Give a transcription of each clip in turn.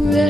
Yeah.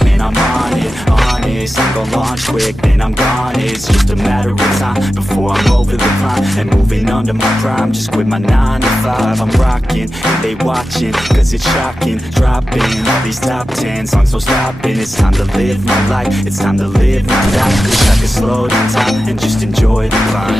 I'm on it, honest. I'm gon' launch quick, then I'm gone. It's just a matter of time before I'm over the climb and moving under my prime. Just quit my nine to five. I'm rocking, they watching, cause it's shocking. Dropping all these top ten songs, so stopping. It's time to live my life. It's time to live my life. Wish I could slow down time and just enjoy the climb.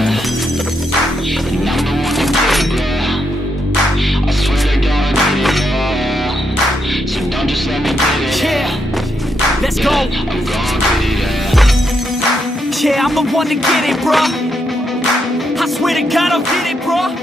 Let's go. I'm gonna get it, yeah. I'm the one to get it, bruh. I swear to God, I'll get it, bruh.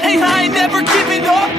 Hey, I ain't never giving up.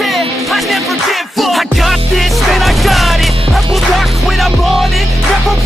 Yeah, I never give up. I got this, man, I got it. I will not quit, I'm on it. Never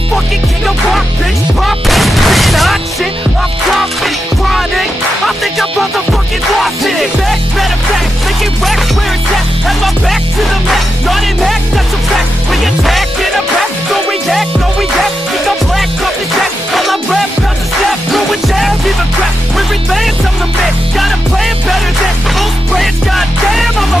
fucking king of rock, bitch. Pop it, spitting hot shit. I'm topic, chronic. I think I'm motherfucking lost it. Back, of fact, making racks where it's at. Have my back to the mat, not an act, that's a fact. We attack in a back, no react, no react. Think I'm black, up his back. While I rap, bout to snap, going down, give a crap. We're advanced, I'm the man. Got a plan better than most brands. Goddamn, I'm a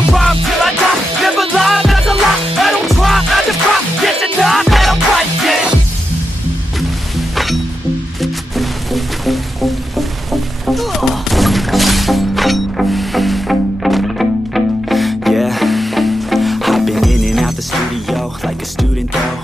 rhyme till I die.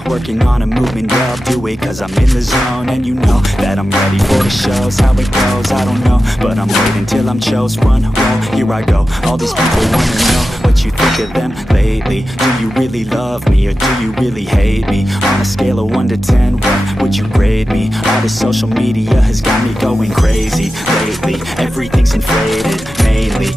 Working on a movement, yeah, do it cause I'm in the zone. And you know that I'm ready for the shows How it goes, I don't know. But I'm waiting till I'm chose Run, roll, here I go. All these people wanna know you think of them lately? Do you really love me or do you really hate me? On a scale of 1 to 10, what would you grade me? All this social media has got me going crazy lately. Everything's inflated, mainly.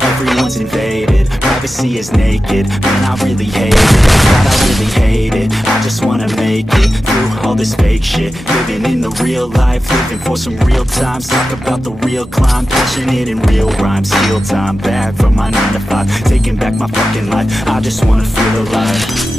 Everyone's invaded, privacy is naked. Man, I really hate it, God, I really hate it. I just wanna make it through all this fake shit. Living in the real life, living for some real times. Talk about the real climb, passionate in real rhymes. Steal time back from my 9 to 5 Taking back my fucking life, I just wanna feel alive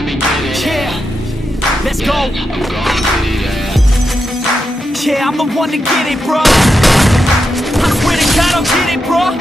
let. Yeah, let's go. I'm gonna get it, yeah. Yeah, I'm the one to get it, bro. I swear to God, I'll get it, bro.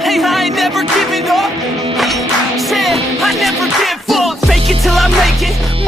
Hey, I ain't never giving up.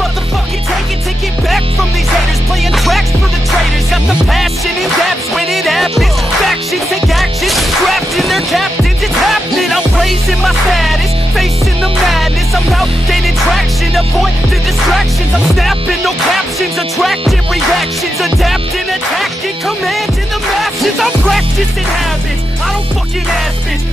motherfucking taking take it back from these haters Playing tracks for the traitors. Got the passion in depth when it happens. Factions take action. strapped in their captains. It's happening, I'm raising my status Facing the madness, I'm out gaining traction Avoid the distractions, I'm snapping No captions, attracting reactions. Adapting, attacking, commanding the masses. I'm practicing habits, I don't fucking ask bitch.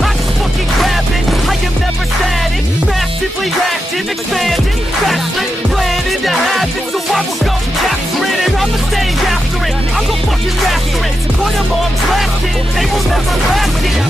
I just fucking grab it, I am never static. Massively active, expanding, fastly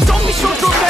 don't be so dramatic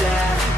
that?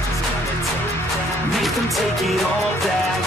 Make them take it all back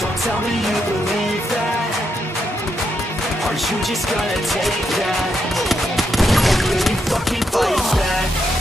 Don't tell me you believe that Aren't you just gonna take that? Or will you fucking fight back?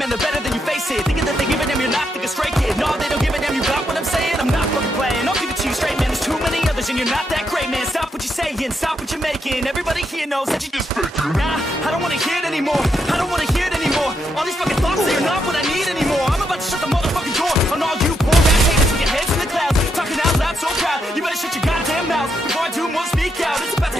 Them and they're better than you face it. Thinking that they give a damn, you're not thinking straight kid. No, they don't give a damn, you got what I'm saying? I'm not fucking playing, I'll give it to you straight man. There's too many others and you're not that great man. Stop what you're saying, stop what you're making. Everybody here knows that you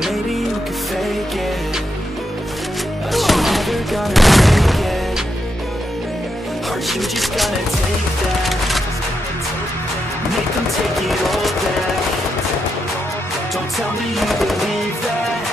Maybe you can fake it But you're never gonna make it Are you just gonna take that? Make them take it all back Don't tell me you believe that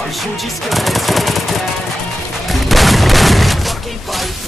Are you just gonna take that? Fucking fight